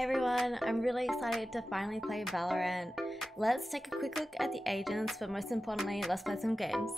Hey everyone, I'm really excited to finally play Valorant. Let's take a quick look at the agents, but most importantly, let's play some games.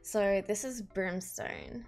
So this is Brimstone.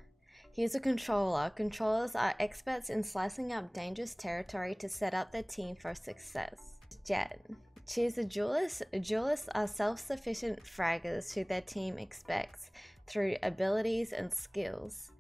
He's a controller. Controllers are experts in slicing up dangerous territory to set up their team for success. Jett. She's a duelist. Duelists are self-sufficient fraggers who their team expects through abilities and skills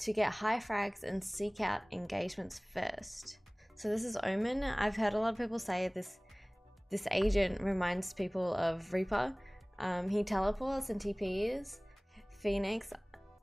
to get high frags and seek out engagements first. So this is Omen. I've heard a lot of people say this this agent reminds people of Reaper. Um, he teleports and TPs. Phoenix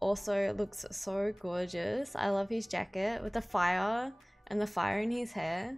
also looks so gorgeous. I love his jacket with the fire and the fire in his hair.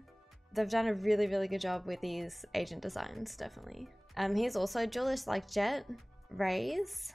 They've done a really, really good job with these agent designs, definitely. Um, he's also a duelist like Jett, Raze.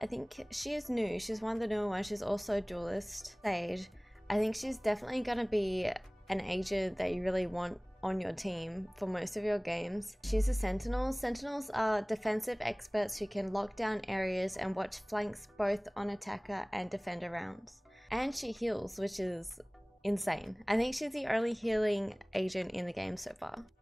I think she is new. She's one of the newer ones. She's also a duelist. Sage. I think she's definitely going to be an agent that you really want on your team for most of your games. She's a sentinel. Sentinels are defensive experts who can lock down areas and watch flanks both on attacker and defender rounds. And she heals, which is insane. I think she's the only healing agent in the game so far.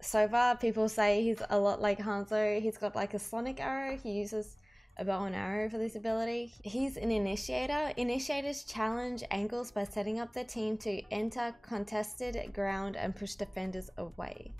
So far, people say he's a lot like Hanzo. He's got like a sonic arrow. He uses a bow and arrow for this ability. He's an initiator. Initiators challenge angles by setting up their team to enter contested ground and push defenders away.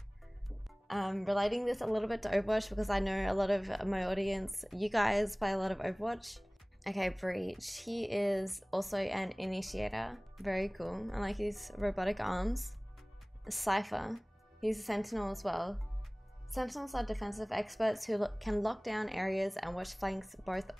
Um, relating this a little bit to Overwatch because I know a lot of my audience, you guys play a lot of Overwatch. Okay, Breach. He is also an initiator. Very cool. I like his robotic arms. Cypher. He's a sentinel as well. Sentinels are defensive experts who lo can lock down areas and watch flanks both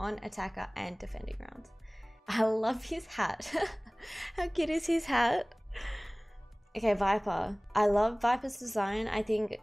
on attacker and defending rounds. I love his hat. How cute is his hat? Okay, Viper. I love Viper's design. I think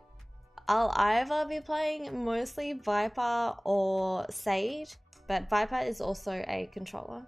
I'll either be playing mostly Viper or Sage but Viper is also a controller.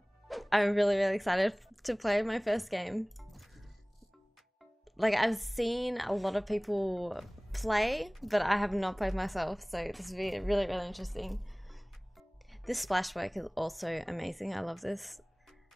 I'm really, really excited to play my first game. Like, I've seen a lot of people play, but I have not played myself, so this will be really, really interesting. This splash work is also amazing. I love this.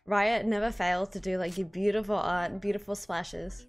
Riot never fails to do like your beautiful art, beautiful splashes.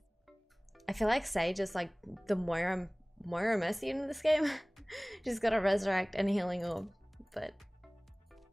I feel like Sage is like the Moira, Moira Mercy in this game. She's got a resurrect and healing orb, but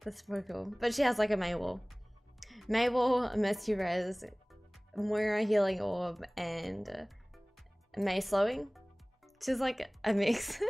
that's pretty cool. But she has like a Mei wall. Mei wall, Mercy Res, Moira Healing Orb, and Mei Slowing. She's like a mix.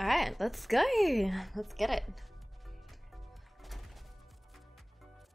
Alright, let's go. Let's get it.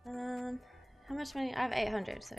Um, how much money? I have 800, so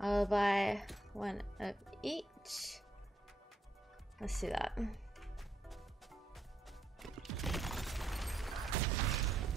I'll buy one of each. Let's do that.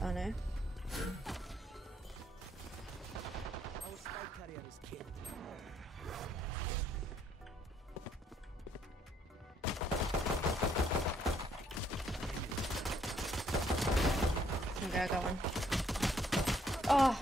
Oh no. Okay, I got one. Oh!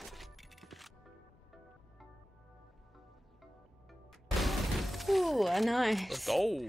Ooh, nice. Let's go.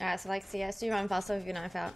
Alright, so like CS, you run faster with your knife out.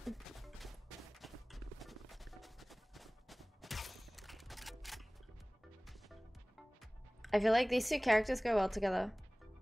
I feel like these two characters go well together.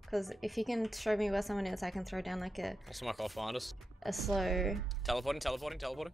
Because if you can show me where someone is, I can throw down like a... Smoke off behind us. A slow... Teleporting, teleporting, teleporting.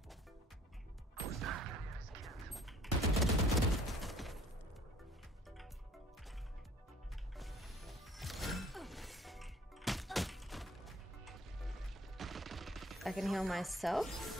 I can heal myself.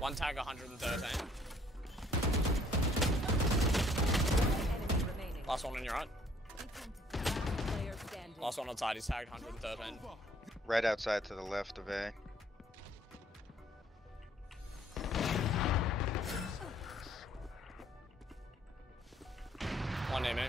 One tag 113. Last one on your right. Last one on side, he's tagged 113. Right outside to the left of A. One near me.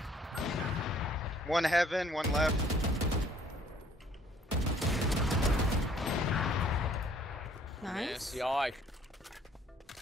One heaven, one left. Nice. Yes, Yike.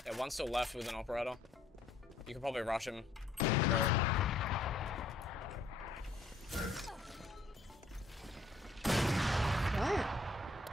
Yeah, one's still left with an operator. You can probably rush him.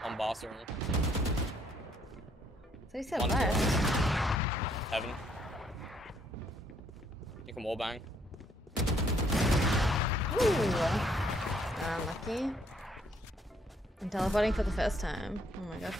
one bathroom. So you said One left. Heaven. You can wall bang. Ooh. Uh, Unlucky. I'm teleporting for the first time. Oh my god.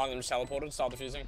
One of them just teleported, start defusing.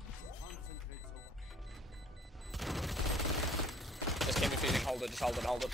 Just keep defusing, hold it, just hold it, hold it.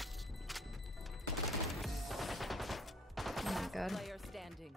Oh my god. Player standing.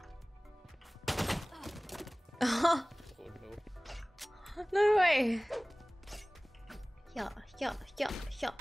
Good move. no way. Yeah, yeah, yeah, yeah.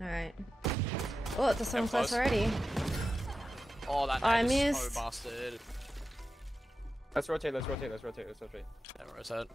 Alright. Oh, there's someone They're close close. already. Oh, that oh, I knife is missed. so bastard. Let's rotate, let's rotate, let's rotate, let's rotate. Never rotate.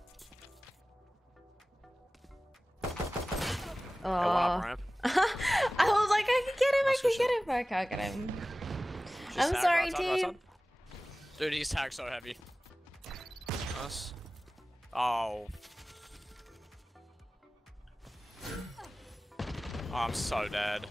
Oh. Go up ramp. I was like, I can get him, I Let's can switch get him, but I can't get him. Just I'm sorry, right side, right team. side. Dude, these tagged are heavy. Nice. Oh. Oh, I'm so dead.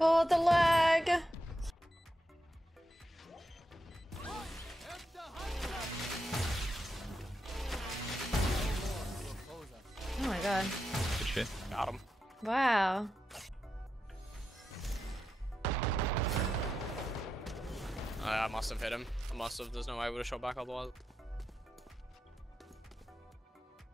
Oh, the lag. God. Good shit. Got him. Wow. Uh, I must have hit him. I must have. There's no way I would have shot back otherwise.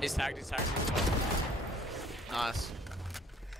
He's tagged, he's tagged. He's tagged. Nice.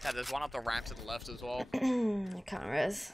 Yeah, there's one up the ramp to the left as well. I can't res.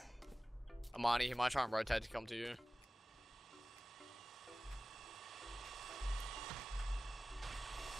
Amani, he might try and rotate to come to you.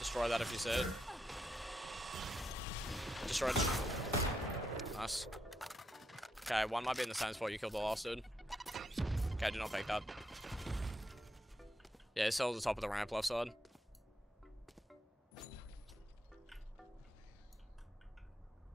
Destroy that if you see it. Destroy it. Nice. Okay, one might be in the same spot you killed the last dude. Okay, do not take that. Yeah, it's still at the top of the ramp left side.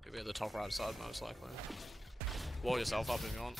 Could be at the top right side most likely. Wall yourself up if you want.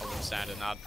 I wouldn't stand in that.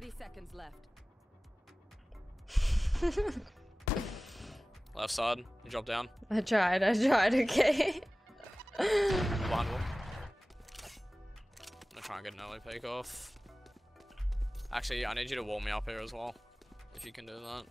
Thirty seconds left. Left side, you drop down. I tried, I tried, okay. Blind wall. I'm gonna try and get an early peek off. Actually, I need you to wall me up here as well. If you can do that.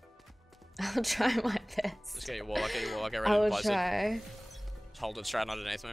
I'll try my best. Just get your wall, get your wall, I'll get ready I to will place it. try. Just hold it straight underneath me.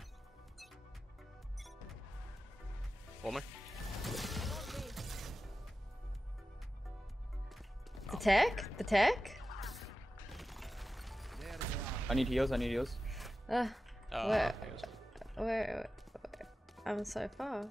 Wall me. The tech? The tech? I need heals, I need heals. Uh, Uh, Where? where, where? I'm so far.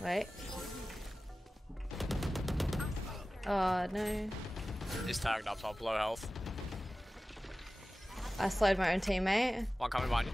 Wait. Oh no. He's tagged up top, low health. I slowed my own teammate. One coming behind you.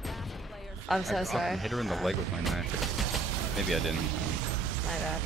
Player I'm so I sorry. hit her in the leg with my knife. Maybe I didn't. My bad.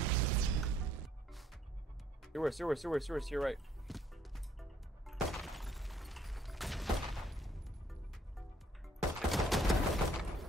Sewer, sewer, sewer, sewer, to your right.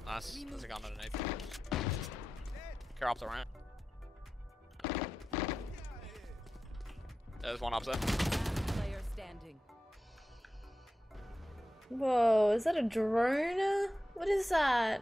Nice. There's a gun underneath. Care up the ramp. There's one up there. player standing. Whoa, is that a drone? What is that?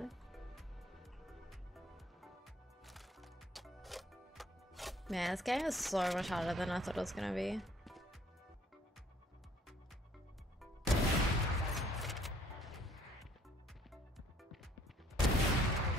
Man, this game is so much harder than I thought it was gonna be.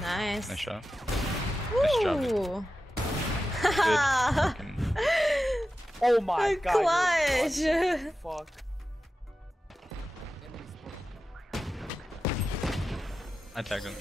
Nice. Nice shot. Nice job. Woo! Fucking- Oh my The god. clutch! Fuck. I tagged him.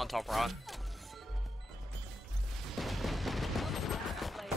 One top right.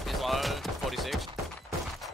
He's low. 46.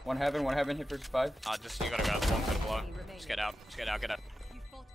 One heaven, one heaven, hit for five. Uh, just, you gotta go. One foot below. Just get out. Just get out. Get out. you fought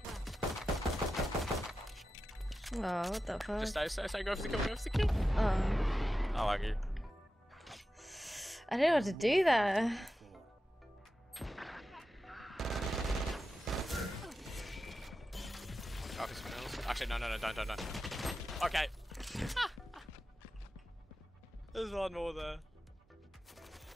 well. Oh, what the fuck? Just stay, stay, stay. Go for the kill. Go for the kill. Oh, I like you. I didn't know what to do there. It's someone else. Actually, no, no, no, don't, don't, don't. Okay. There's one more there.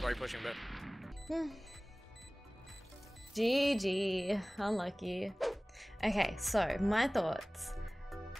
Why are you pushing a bit? Hmm. GG. Unlucky. Okay, so my thoughts.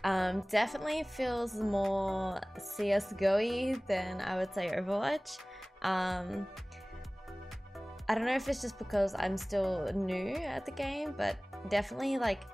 Um, definitely feels more CSGO than I would say Overwatch. Um, I don't know if it's just because I'm still new at the game, but definitely like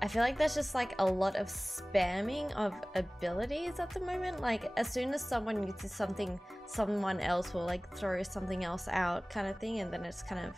I feel like there's just like a lot of spamming of abilities at the moment. Like as soon as someone uses something, someone else will like throw something else out kind of thing and then it's kind of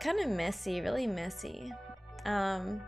kind of messy, really messy. Um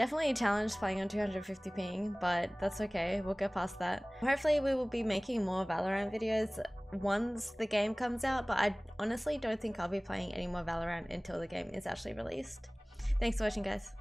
definitely a challenge playing on 250 ping, but that's okay. We'll get past that. Hopefully we will be making more Valorant videos once the game comes out, but I honestly don't think I'll be playing any more Valorant until the game is actually released. Thanks for watching guys.